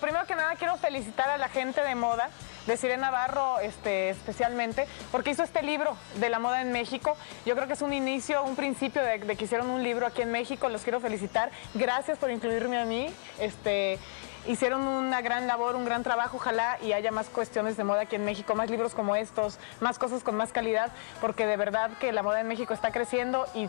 Primero que nada quiero felicitar a la gente de moda, de Sirena Navarro este, especialmente, porque hizo este libro de la moda en México. Yo creo que es un inicio, un principio de, de que hicieron un libro aquí en México. Los quiero felicitar. Gracias por incluirme a mí. Este, hicieron una gran labor, un gran trabajo, ojalá y haya más cuestiones de moda aquí en México, más libros como estos, más cosas con más calidad, porque de verdad que la moda en México está creciendo y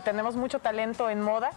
tenemos mucho talento en moda.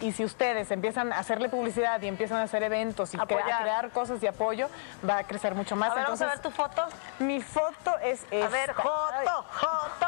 Y si ustedes empiezan a hacerle publicidad y empiezan a hacer eventos y crear cosas de apoyo, va a crecer mucho más. A ver, vamos a ver Entonces, tu foto. mi foto es esta. A ver, foto, foto.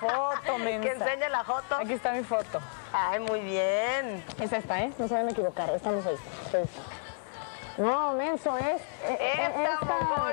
Foto, mensa. Que enseñe la foto. Aquí está mi foto. Ay, muy bien. Es esta, ¿eh? No se van a equivocar. Estamos ahí. Esta. No, menso, es... eh, Esta, mongol.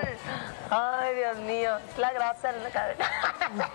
Ay, Dios mío. Es la grasa en la cadena.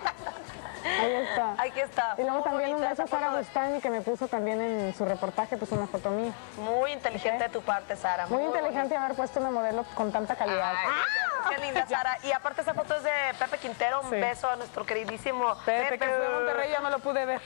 Ahí está. Aquí está. Y luego Muy también un beso a Sara. Bustani que me puso también en su reportaje, pues una foto mía. Muy inteligente de tu parte, Sara. Muy inteligente haber puesto una modelo con tanta calidad. Ay, qué linda, Sara. Y aparte esa foto es de Pepe Quintero. Un Sí. beso a nuestro queridísimo Pepe, que fue a Monterrey ya no lo pude ver.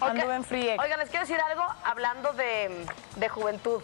Ok. Anduve en Friegue. Oigan, les quiero decir algo hablando de, de juventud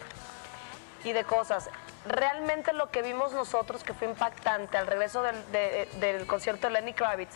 y de cosas. Realmente lo que vimos nosotros, que fue impactante al regreso del, de- del concierto de Lenny Kravitz,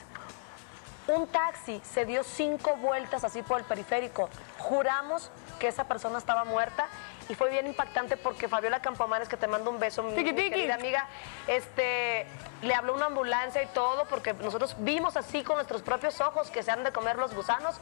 un taxi se dio cinco vueltas así por el periférico. Juramos que esa persona estaba muerta y fue bien impactante porque Fabiola Campomanes, que te mando un beso, mi, Tiki, mi tiki. querida amiga, este, le habló una ambulancia y todo porque nosotros vimos así con nuestros propios ojos que se han de comer los gusanos,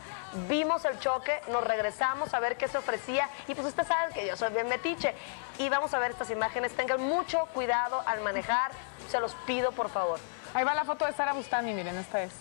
vimos el choque, nos regresamos a ver qué se ofrecía y pues usted sabe que yo soy bien metiche y vamos a ver estas imágenes. Tengan mucho cuidado al manejar, se los pido por favor. Ahí va la foto de Sara Bustani, miren, esta es.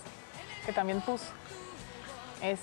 Que también puso. Es.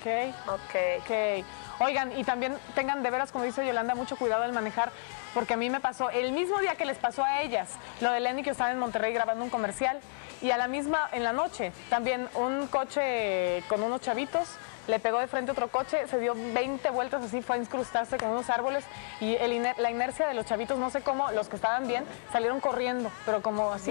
Ok. Ok. Ok. Oigan, y también tengan de veras, como dice Yolanda, mucho cuidado al manejar, porque a mí me pasó el mismo día que les pasó a ellas, lo de Lenny que estaba en Monterrey grabando un comercial, y a la misma, en la noche, también un coche con unos chavitos, le pegó de frente otro coche, se dio 20 vueltas así, fue a incrustarse con unos árboles, y el iner- la inercia de los chavitos, no sé cómo, los que estaban bien, salieron corriendo, pero como así,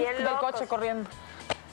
Bien del locos. coche corriendo.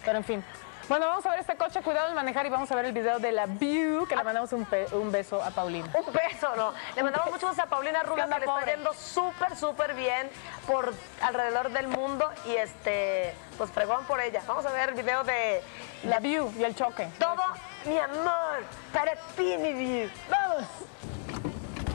Pero en fin. Bueno, vamos a ver este coche, cuidado al manejar y vamos a ver el video de la View, que le mandamos un, un beso a Paulina. Un beso, ¿no? Le mandamos muchos besos a Paulina Rubio, que le está yendo súper, súper bien por alrededor del mundo y este, pues fregón por ella. Vamos a ver el video de La View y el choque. todo mi amor para ti, mi View. Vamos.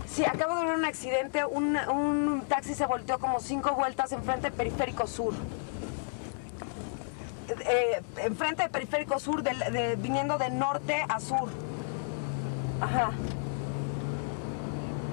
Sí, acabo de ver un accidente. Un, un taxi se volteó como cinco vueltas enfrente del periférico sur. Eh, enfrente del periférico sur, de- viniendo de norte a sur. Ajá.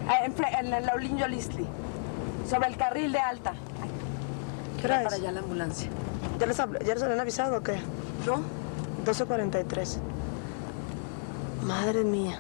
Eh, enfre- En el Laulinho Listli. Sobre el carril de alta. ¿Qué hora Para allá la ambulancia. ¿Ya les, ¿Ya les habían avisado o qué? ¿No? 12.43. Madre mía.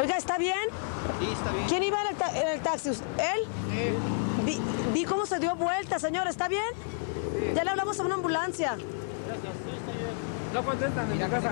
Oiga, ¿está bien? Sí, está bien. ¿Quién iba en el, ta- en el taxi? ¿Él? Vi, vi cómo se dio vuelta, señor. ¿Está bien? Ya le hablamos a una ambulancia. No contestan en la casa.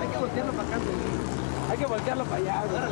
Hay que voltearlo para acá, güey. Hay que voltearlo para allá, güey. No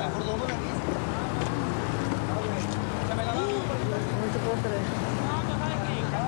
te puedo creer.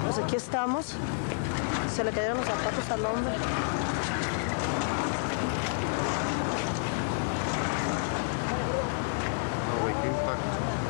Pues aquí estamos. Se le cayeron los zapatos al hombre.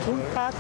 Qué impacto.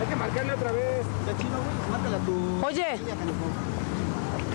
Hay que marcarle otra vez. Ya chino, güey. Márcala tú. Oye,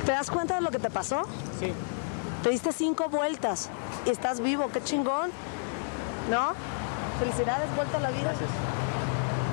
¿te das cuenta de lo que te pasó? Sí. Te diste cinco vueltas y estás vivo, qué chingón. ¿No? Felicidades, vuelta a la vida.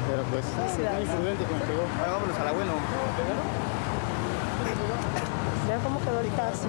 Pero pues, Felicidades. prudente que me pegó. Ahora vámonos al abuelo. Mira cómo quedó el taxi.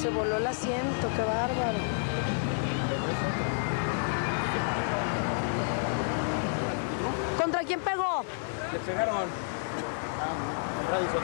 Se voló el asiento, qué bárbaro. ¿Contra quién pegó? Le pegaron. Ah, Radisson.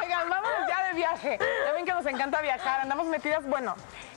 Oigan, vámonos ya de viaje. Ya ven que nos encanta viajar. Andamos metidas, bueno,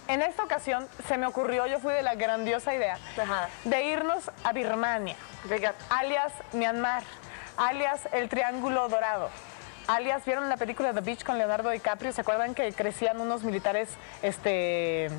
en esta ocasión se me ocurrió, yo fui de la grandiosa idea Ajá. de irnos a Birmania, alias Myanmar, alias el Triángulo Dorado. Alias, ¿vieron la película The Beach con Leonardo DiCaprio? ¿Se acuerdan que crecían unos militares, este...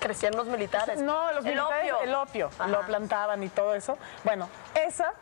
Crecían los militares. No, los el militares, opio. el opio, Ajá. lo plantaban y todo eso. Bueno, esa,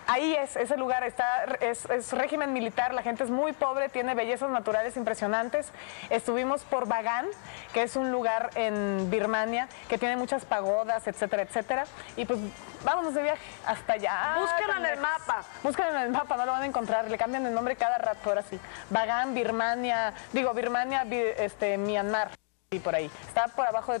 ahí es, ese lugar está, es, es régimen militar, la gente es muy pobre, tiene bellezas naturales impresionantes. Estuvimos por Bagan, que es un lugar en Birmania que tiene muchas pagodas, etcétera, etcétera. Y pues vámonos de viaje hasta allá. Búsquenlo en el mapa. Búsquenlo en el mapa, no lo van a encontrar, le cambian el nombre cada rato, ahora sí. Bagan, Birmania, digo, Birmania, Bi- este, Myanmar. Y por ahí. Está por abajo de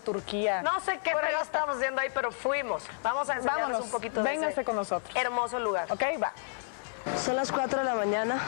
Turquía. No sé qué Por ahí pero está. estábamos haciendo ahí, pero fuimos. Vamos a enseñarles Vámonos, un poquito de vénganse ese con nosotros. hermoso lugar. Ok, va. Son las 4 de la mañana.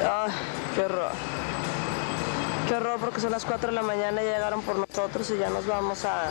Ay, qué horror. Qué horror porque son las 4 de la mañana y ya llegaron por nosotros y ya nos vamos a...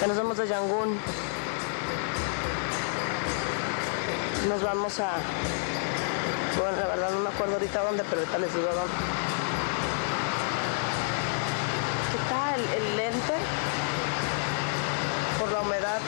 Ya nos vamos de Yangon. Nos vamos a... Bueno, la verdad no me acuerdo ahorita dónde, pero ahorita les digo dónde. ¿Qué tal el lente? Por la humedad.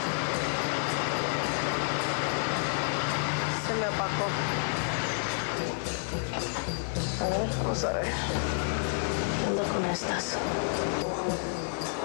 Se me opacó. A ver, vamos a ver. ¿Qué onda con estas?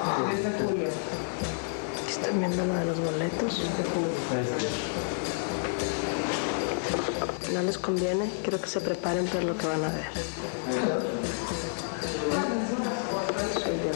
Aquí Estoy viendo lo de los boletos. No les conviene, quiero que se preparen para lo que van a ver. Soy yo.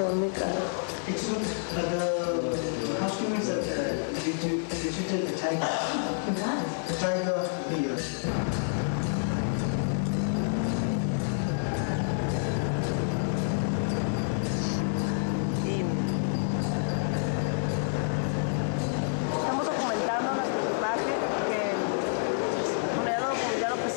No, por favor,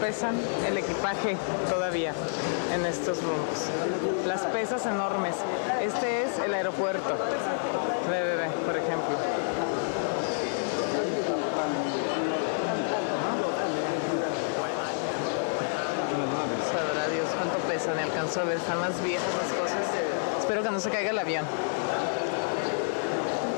pesan el equipaje todavía en estos vuelos. Las pesas enormes. Este es el aeropuerto de Bebé, por ejemplo. Sabrá Dios cuánto pesa, me alcanzó a ver, están más viejas las cosas. Espero que no se caiga el avión.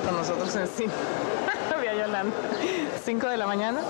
Con nosotros en sí. Vía Yolanda. 5 de la mañana.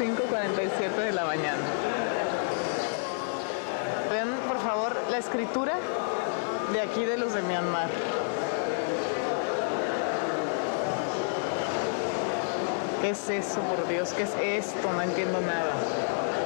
5.47 de la mañana. Vean, por favor, la escritura de aquí de los de Myanmar. ¿Qué es eso, por Dios? ¿Qué es esto? No entiendo nada.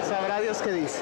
Sabrá Dios qué dice.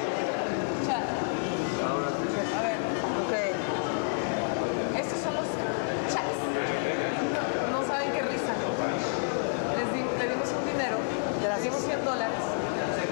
Ok. Estos son los chats. No saben qué risa. Les di- le dimos un dinero, le dimos 100 dólares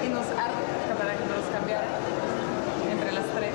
y nos arde para que nos los cambiaran entre las tres.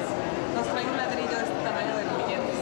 Nos traen un ladrillo de este tamaño del billete.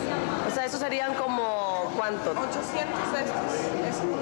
O sea, esos serían como ¿cuánto? 800 de estos es un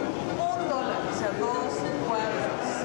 dólar, o sea, 2, 4,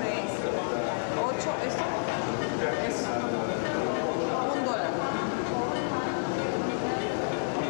6, 8, esto es un dólar.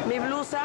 Mi blusa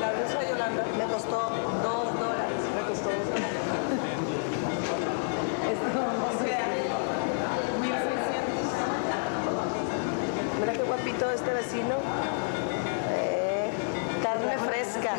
La blusa de Yolanda me costó dos dólares. me costó dos dólares. Esto, o sea, 1600. Mira qué guapito este vecino. Carne fresca.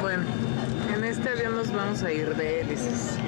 Bueno, en este avión nos vamos a ir de hélices.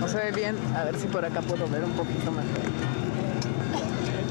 No se ve bien, a ver si por acá puedo ver un poquito mejor.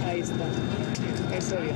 Ahí está, ese avión.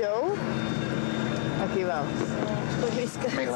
Yo, aquí vamos. Muy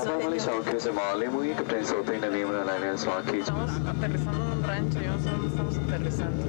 Swaki Estamos aterrizando en un rancho, yo no sé dónde estamos aterrizando.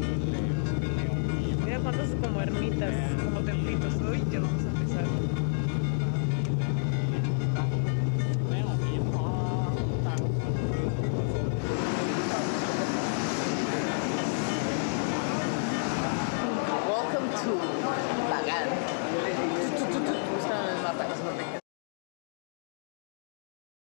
Mira cuántas como ermitas, como templitos. Uy, a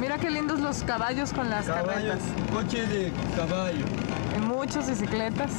Mira qué lindos los caballos con las caballos, carretas. Coche de caballo. Y muchas bicicletas.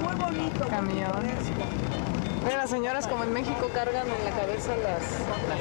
Muy bonito. Camiones. Mira, las señoras como en México cargan en la cabeza las, las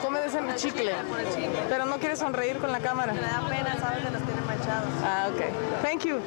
come de ese chicle, pero no quiere sonreír con la cámara. Me da pena, ¿sabes? Que los tiene manchados. Ah, ok. Thank you.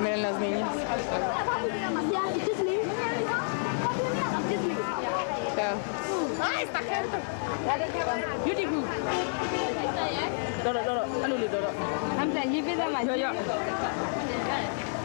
Miren las niñas. ¡Ay, esta gente!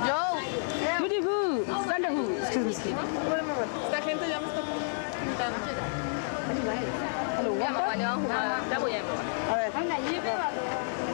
Yo. Esta gente ya me está Hello, 안녕. 짜보예. 네. 한나 입에 와.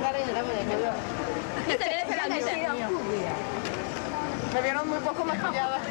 나가래 나가래. Este teléfono me queda un Me vieron muy poco más calladas.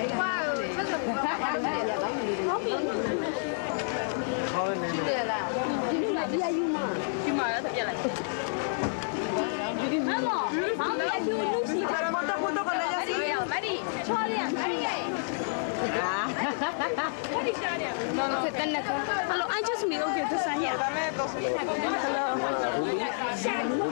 Pero monta junto con ella, sí. Mari, Mari, Mari.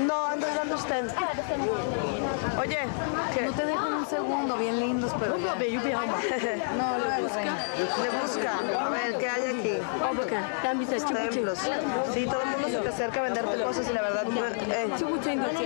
No, I don't understand. Oye, ¿qué? No te dejan un segundo, bien lindos, pero ya. No, le busca. Le busca. A ver, ¿qué hay aquí? Templos. Sí, todo el mundo se te acerca a venderte cosas y la verdad... Eh. No, no,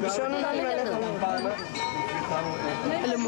no. Son un animal.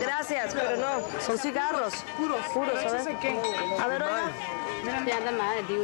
Gracias, pero no. Son cigarros. Puros. Puros, a ver. qué? A ver, oiga.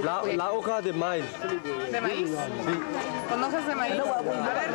La, la hoja de maíz. ¿De maíz? ¿Con hojas de maíz? A ver.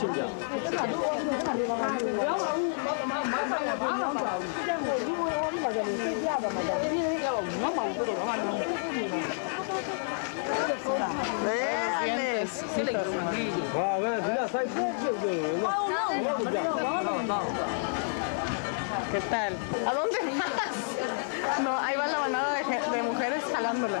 ¿Qué tal? ¿A dónde vas? No, ahí va la manada de, mujeres jalándola.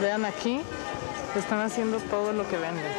Vean aquí, están haciendo todo lo que venden.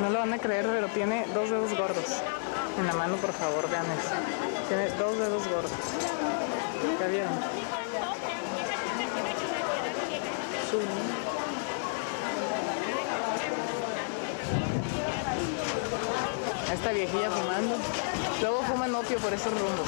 No lo van a creer, pero tiene dos dedos gordos. En la mano, por favor, vean eso. Tiene dos dedos gordos. ¿Ya vieron? A esta viejilla fumando. Luego fuman opio por esos rumbos.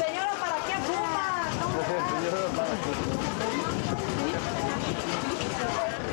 Señora, ¿para qué fuma?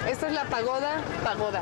Esta es la pagoda, pagoda,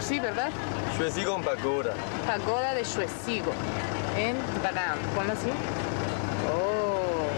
sí, ¿verdad? Schwesigo en pagoda. Pagoda de Schwesigo, en Banam. Ponlo así. Oh.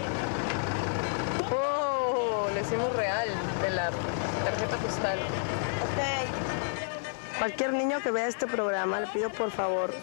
Oh, le hicimos real de la tarjeta postal. Cualquier niño que vea este programa, le pido por favor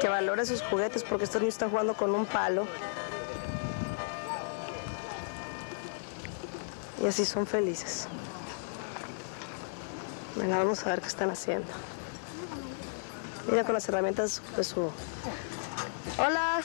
que valore sus juguetes porque estos niños están jugando con un palo. Y así son felices. Venga, vamos a ver qué están haciendo. Mira con las herramientas de su... Hola.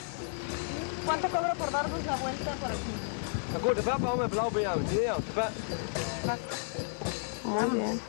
¿Cuánto cobro por darnos la vuelta por aquí? Muy bien.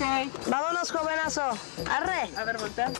Ok. Vámonos, jovenazo. Arre. A ver, voltea.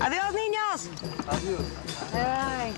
Adiós, niños. Ay.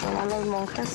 Se van las monjas.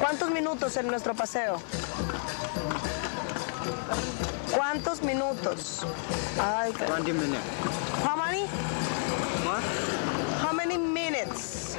¿Cuántos minutos en nuestro paseo? ¿Cuántos minutos? Ay, qué... 20 minutes. How many? What? How many minutes?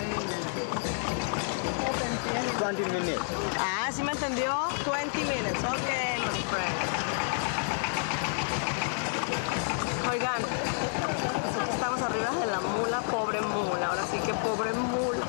20 minutes. Ah, ¿sí me entendió? 20 minutes. Ok, my friend. Oigan, nosotros estamos arriba de la mula, pobre mula. Ahora sí que pobre mula.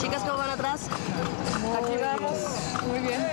Chicas, ¿cómo van atrás? Aquí vamos. Muy bien.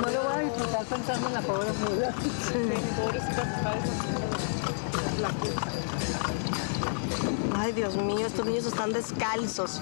No lo voy a disfrutar pensando en la pobre mula. Ay, Dios mío, estos niños están descalzos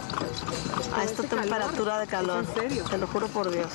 a esta temperatura de calor. ¿Es en serio? Te lo juro por Dios.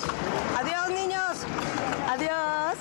Adiós, niños. Adiós.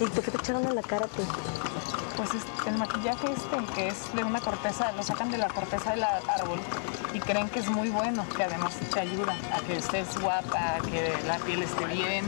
¿Y por qué te echaron en la cara tú? Pues es- el maquillaje este, que es de una corteza, lo sacan de la corteza del árbol y creen que es muy bueno, que además te ayuda a que estés guapa, a que la piel esté bien,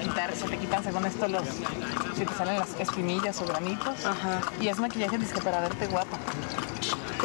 quitar, se te quitan según esto los, si te salen las espinillas o granitos. Ajá. Y es maquillaje dice, para verte guapa.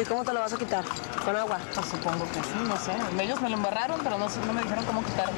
¿Y cómo te lo vas a quitar? ¿Con agua? Pues supongo que sí, no sé. Ellos me lo embarraron, pero no, sé- no me dijeron cómo quitarlo.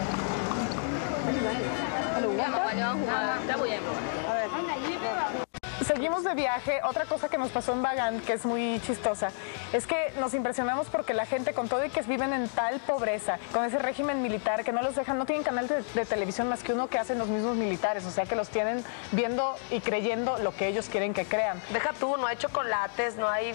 Seguimos de viaje. Otra cosa que nos pasó en Bagán, que es muy chistosa, es que nos impresionamos porque la gente, con todo y que viven en tal pobreza, con ese régimen militar, que no los dejan, no tienen canal de, de televisión más que uno que hacen los mismos militares, o sea que los tienen viendo y creyendo lo que ellos quieren que crean. Deja tú, no hay chocolates, no hay...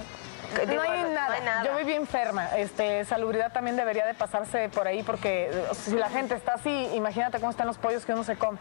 No hay, nada. No hay nada. Yo viví enferma. Este, salubridad también debería de pasarse por ahí porque si la gente está así, imagínate cómo están los pollos que uno se come.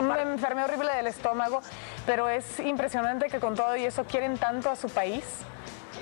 Me enfermé horrible del estómago, pero es impresionante que con todo y eso quieren tanto a su país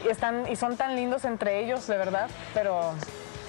y, están, y son tan lindos entre ellos, de verdad, pero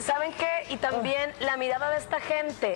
¿Saben qué? Y también la mirada de esta gente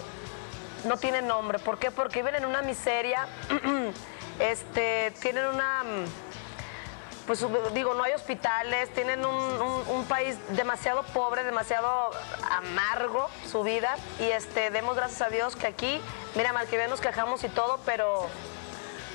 no tiene nombre. ¿Por qué? Porque viven en una miseria, este, tienen una... mm, Pues digo, no hay hospitales, tienen un, un- un país demasiado pobre, demasiado amargo su vida. Y este, demos gracias a Dios que aquí, mira, mal que bien nos quejamos y todo, pero...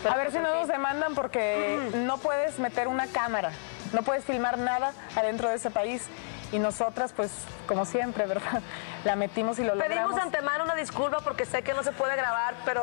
pero a ver pues, si no nos demandan porque no puedes meter una cámara, no puedes filmar nada adentro de ese país. Y nosotras, pues, como siempre, ¿verdad? La metimos y lo logramos. Pedimos antemano una disculpa porque sé que no se puede grabar, pero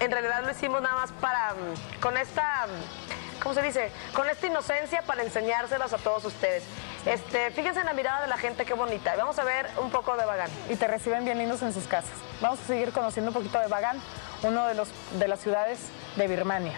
en realidad lo hicimos nada más para, mm, con esta, mm, ¿cómo se dice? Con esta inocencia para enseñárselas a todos ustedes. Este, fíjense en la mirada de la gente, qué bonita. Vamos a ver un poco de Bagán. y te reciben bien lindos en sus casas. Vamos a seguir conociendo un poquito de Bagán, uno de, los, de las ciudades de Birmania,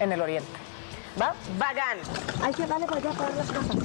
en el oriente. ¿Va? Bagán. Hay que darle para allá para ver las cosas.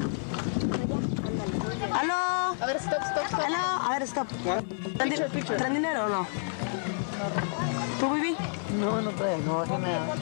¡Aló! A ver, stop, stop, stop. ¡Aló! A ver, stop. ¿Traen, di- ¿traen dinero o no? ¿Tú, Vivi? No, no traigo, no, nada.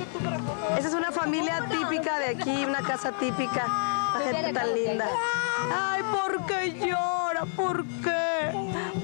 Esa es una familia típica de aquí, una casa típica. La gente tan linda. Ay, ¿por qué llora? ¿Por qué?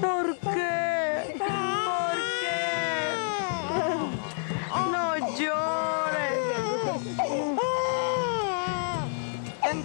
¿Por qué? ¿Por qué? No llores.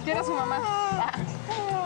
¿Quién a su mamá?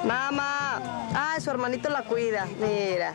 Mamá. Ay, su hermanito la cuida. Mira.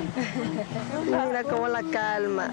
Mira cómo la calma.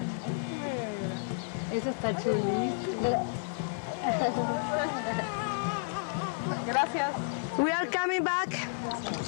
Gracias. We are coming back.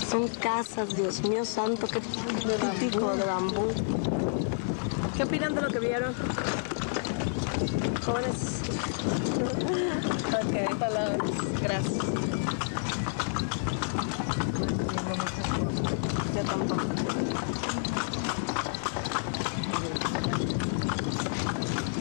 Son casas, Dios mío santo, qué típico de bambú. ¿Qué opinan de lo que vieron? Jóvenes. Ok, palabras. Gracias. Yo tampoco.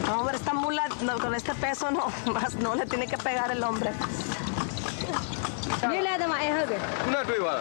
No, hombre, esta mula no, con no, más no le tiene que pegar el hombre. Una nueva.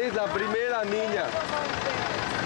Es la primera niña.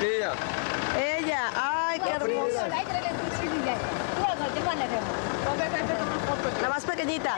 Ella. Ella, ay, qué hermosa. La más pequeñita.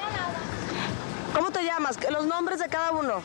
¿Cómo te llamas? Los nombres de cada uno.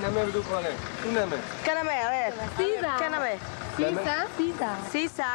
Name Brupane. Name. Káname, a ver. Sisa. Káname. Sisa. Sisa. Sisa.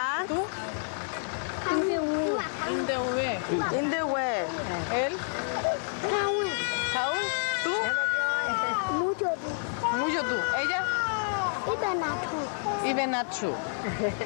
INDV. Indehue. ¿Él? Saúl. ¿Tú? Mucho. Mucho tú. ¿Ella? Ibenacho. Y Benachu.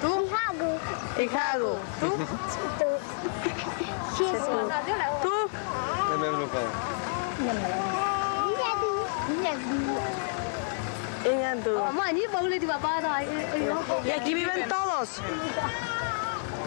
¿Tú? Hago. Hijago. ¿Tú? ¿Tú? Da. Y aquí viven todos.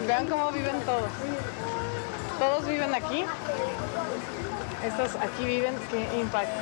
Vean cómo viven todos. Todos viven aquí. Estos aquí viven, qué impacto.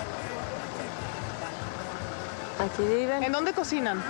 Aquí viven. ¿En dónde cocinan?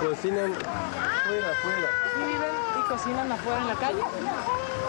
Cocinan fuera, fuera. Aquí viven y cocinan afuera en la calle.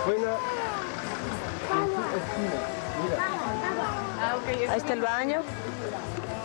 Fuera. Ah, ok. Ese, Ahí está el baño.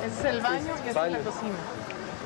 ese es el baño y esta es la cocina.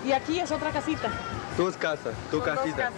Y aquí es otra casita. Dos casas, tu casita. casas.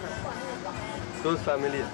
Dos familias.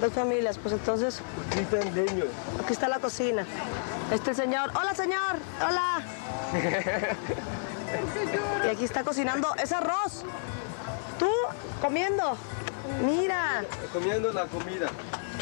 Dos familias. Pues entonces, Utilizan leños. aquí está la cocina. Este el señor. Hola, señor. Hola. Y aquí está cocinando. Es arroz. Tú comiendo. Mira. Comiendo la comida.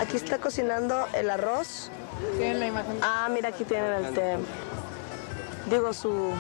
Aquí está cocinando el arroz. Tienen la imagen. Ah, mira, aquí tienen el templo. Digo, su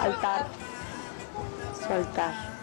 altar. Su altar.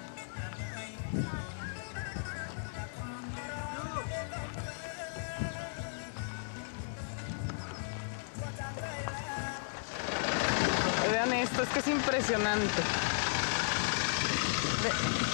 Que es impresionante.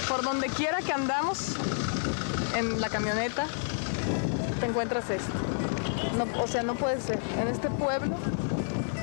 Por donde quiera que andamos, en la camioneta, te encuentras esto. No, o sea, no puede ser. En este pueblo,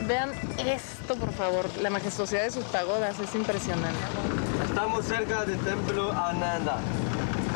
vean esto, por favor. La majestuosidad de sus pagodas es impresionante. Estamos cerca del templo Ananda.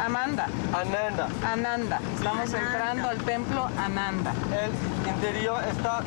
Amanda, Ananda. Ananda. Estamos entrando al templo Ananda. El interior está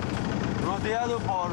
rodeado por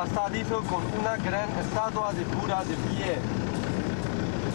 pasadizo con una gran estatua de Buda de pie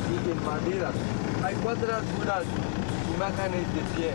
y en madera. Hay cuatro Budas, imágenes de pie.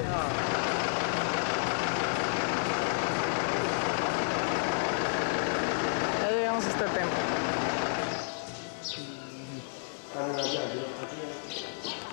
Ya llegamos a este templo.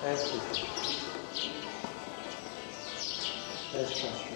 Este. Esta.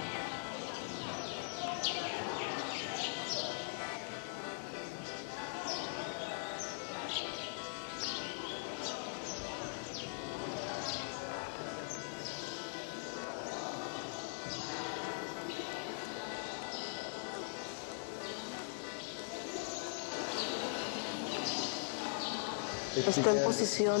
Está en posición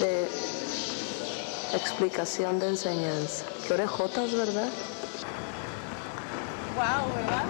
de explicación de enseñanza. Qué orejotas, ¿verdad? Wow, ¿verdad?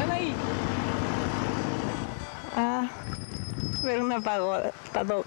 Ven ahí. Ah, ver una pagoda. pado-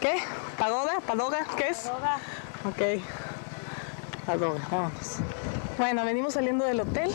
¿Qué? ¿Pagoda? ¿Padoga? ¿Qué es? Padoga. Ok. Padoga, vámonos. Bueno, venimos saliendo del hotel.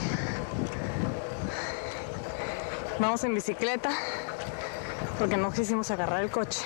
Vamos en bicicleta porque no quisimos agarrar el coche.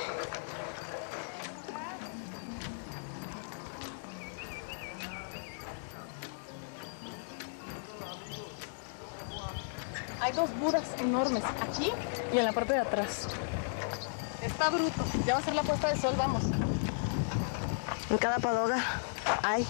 Hay dos budas enormes aquí y en la parte de atrás. Está bruto. Ya va a ser la puesta de sol, vamos. En cada padoga hay.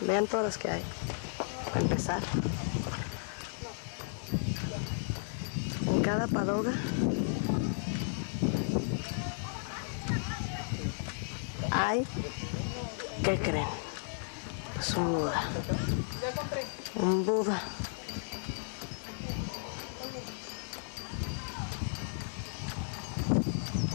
Vean todas las que hay. Para empezar. En cada padoga hay. ¿Qué creen? Pues un Buda. Un Buda.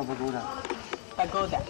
Buda. Pagoda.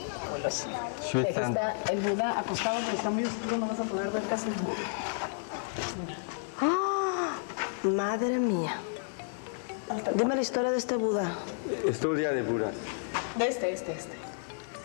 Está el Buda acostado, pero está muy oscuro, no vas a poder ver casi nada. ¡Ah! Madre mía. Dime la historia de este Buda. Historia de Buda. De este, este, este.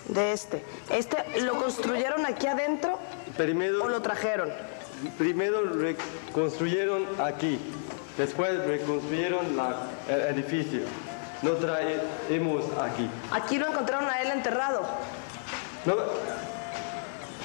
De este. ¿Este lo construyeron aquí adentro Primero, o lo trajeron? primero reconstruyeron aquí, después reconstruyeron la- el edificio. No traemos aquí. Aquí lo encontraron a él enterrado. No,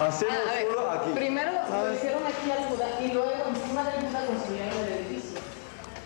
hacemos A ver, solo aquí. primero lo hicieron aquí al Buda y luego encima del Buda construyeron el edificio.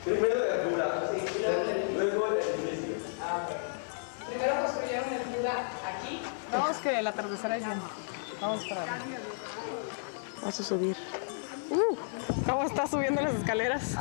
Primero el Buda, luego el edificio. Primero construyeron el Buda aquí. Vamos que el atardecer es bien. Vamos para arriba. Vamos a subir. Uh, ¿Cómo está subiendo las escaleras?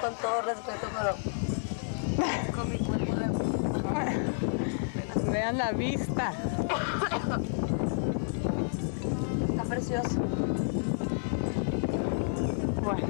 Con todo respeto, pero con mi cuerpo de... Vean la vista. Está precioso. Bueno.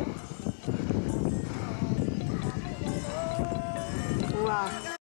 Wow.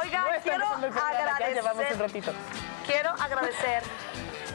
Oigan, No quiero programa, ya llevamos un agradecer, ratito. quiero agradecer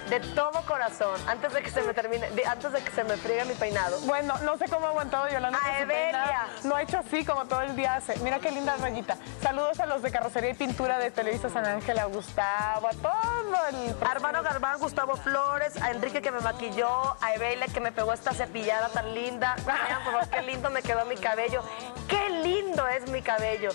de todo corazón, antes de que se me termine, de- antes de que se me friegue mi peinado, Bueno, no sé cómo ha aguantado Yolanda. A Evelia. No ha hecho así como todo el día hace. Mira qué linda rayita. Saludos a los de carrocería y pintura de Televisa San Ángel, a Gustavo, a todo el... Hermano Garbán, Gustavo Flores, a Enrique que me maquilló, a Evelia que me pegó esta cepillada tan linda. Vean, por favor, qué lindo me quedó mi cabello. Qué lindo es mi cabello.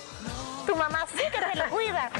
Tu mamá sí que te lo cuida,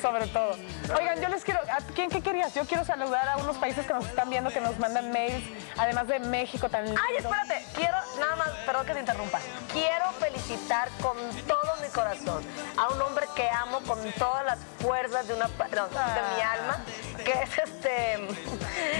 sobre todo. Oigan, yo les quiero, ¿a quién qué querías? Yo quiero saludar a unos países que nos están viendo, que nos mandan mails, además de México tan lindo. Ay, espérate, quiero, nada más, perdón que te interrumpa. Quiero felicitar con todo mi corazón a un hombre que amo con todas las fuerzas de una no, de mi alma, que es este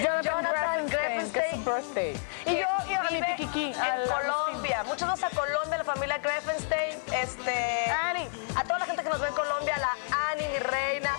Jonathan, Grafenstein, que es su birthday. Y yo, y a mi piquiqui, en Colombia. Muchos a Colombia, la familia Grafenstein, este, Ani. Nos ve en Colombia, la Ani, reina,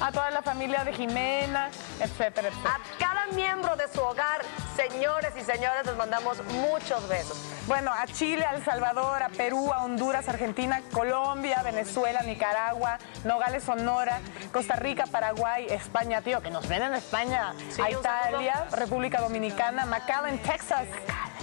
a toda la familia de Jimena, etcétera, etcétera. A cada miembro de su hogar, señores y señores, les mandamos muchos besos. Bueno, a Chile, a El Salvador, a Perú, a Honduras, Argentina, Colombia, Venezuela, Nicaragua, Nogales, Sonora, Costa Rica, Paraguay, España, tío, que nos ven en España, Sí, a Italia, República Dominicana, McAllen, Texas,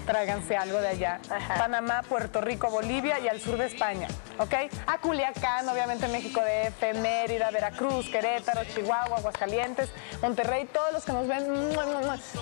tráiganse algo de allá, Ajá. Panamá, Puerto Rico, Bolivia y al sur de España, ¿ok? A Culiacán, obviamente México DF, Mérida, Veracruz, Querétaro, Chihuahua, Aguascalientes, Monterrey, todos los que nos ven,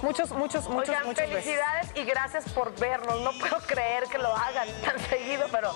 muchos, muchos, muchos, Oigan, muchos felicidades y gracias por vernos. No puedo creer que lo hagan tan seguido, pero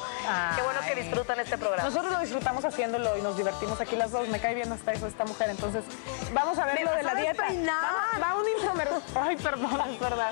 qué bueno que disfrutan este programa. Nosotros lo disfrutamos haciéndolo y nos divertimos aquí las dos. Me cae bien hasta eso esta mujer. Entonces, vamos a ver Me lo de la dieta. Vamos- va un infomercial. Ay, perdón, es verdad.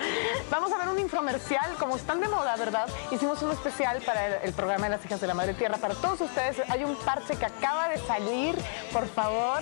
Vamos a ver un infomercial. Como están de moda, ¿verdad? Hicimos un especial para el, el programa de las hijas de la madre tierra. Para todos ustedes, hay un parche que acaba de salir. Por favor,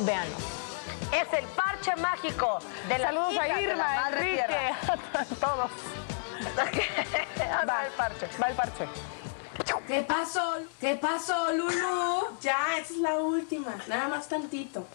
véanlo. Es el parche mágico de la Saludos a hija de la Irma, madre Enrique, tierra. a todos. Va el parche. Va el parche. ¿Qué pasó? ¿Qué pasó, Lulu? Ya, esa es la última. Nada más tantito.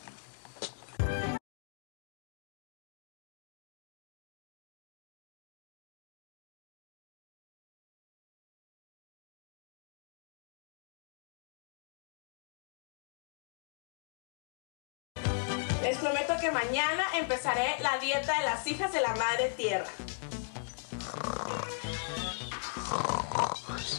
Mañana empezaré la dieta de las hijas de la madre tierra.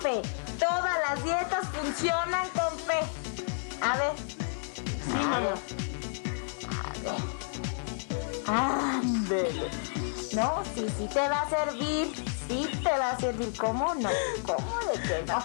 Fe. Todas las dietas funcionan con fe. A ver. Sí, mamá. Ándale. No, sí, sí te va a servir. Sí te va a servir. ¿Cómo no? ¿Cómo de que no?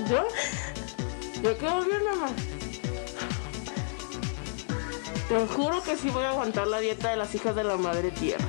¿Yo? ¿Yo quedo bien, mamá? Te juro que sí voy a aguantar la dieta de las hijas de la madre tierra.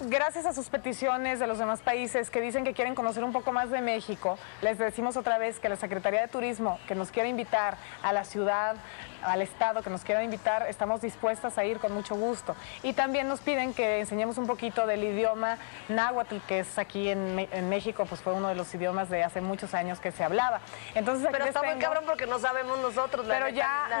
Gracias a sus peticiones de los demás países que dicen que quieren conocer un poco más de México, les decimos otra vez que la Secretaría de Turismo que nos quiere invitar a la ciudad, al estado que nos quiera invitar, estamos dispuestas a ir con mucho gusto. Y también nos piden que enseñemos un poquito del idioma náhuatl, que es aquí en, en México, pues fue uno de los idiomas de hace muchos años que se hablaba. Entonces aquí Pero está muy cabrón porque no sabemos nosotros. la pero neta, ya la-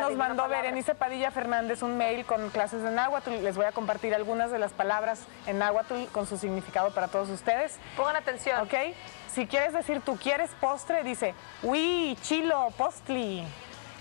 nos mandó palabra. Berenice Padilla Fernández un mail con clases de náhuatl. Les voy a compartir algunas de las palabras en náhuatl con su significado para todos ustedes. Pongan atención. ¿Ok? Si quieres decir tú quieres postre, dice, uy, chilo, postli.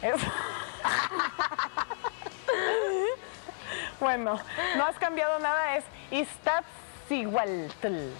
Es- bueno, no has cambiado nada, es istatzigualtl.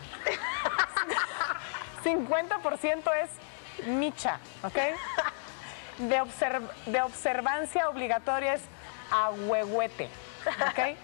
50% es micha, ¿ok? De, observ- de observancia obligatoria es ahuehuete, ¿ok?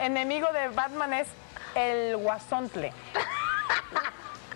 Enemigo de Batman es el guasontle.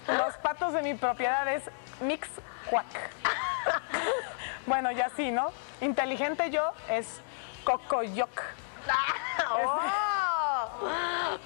Los patos de mi propiedad es Mix Quack. bueno, ya sí, ¿no? Inteligente yo es Cocoyoc. ¡Oh!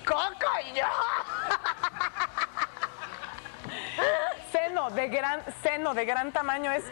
¡Coco y yo! Seno de gran, seno de gran tamaño es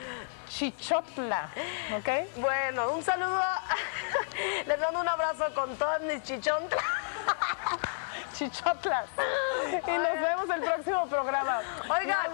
Chichotla, ¿ok? Bueno, un saludo. Les mando un abrazo con todas mis chichontras. Chichotlas. Y nos vemos el próximo programa. Oigan,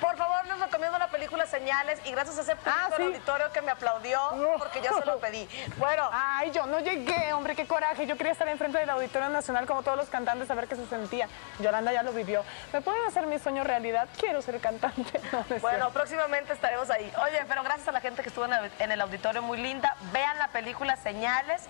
por favor, les recomiendo la película Señales y gracias a ese público Ah, sí. auditorio que me aplaudió porque yo se lo pedí. Bueno, Ay, yo no llegué, hombre, qué coraje. Yo quería estar enfrente del Auditorio Nacional como todos los cantantes a ver qué se sentía. Yolanda ya lo vivió. ¿Me pueden hacer mi sueño realidad? Quiero ser cantante. No, Bueno, cierto. próximamente estaremos ahí. Oye, pero gracias a la gente que estuvo en el, en el auditorio muy linda. Vean la película Señales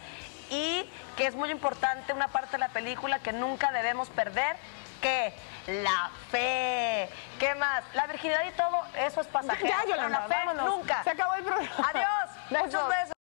y que es muy importante una parte de la película que nunca debemos perder, que la fe. ¿Qué más? La virginidad y todo eso es pasajero. Ya, pero Yolanda, la fe vámonos. nunca. Se acabó el programa. Adiós. Besos. Muchos besos.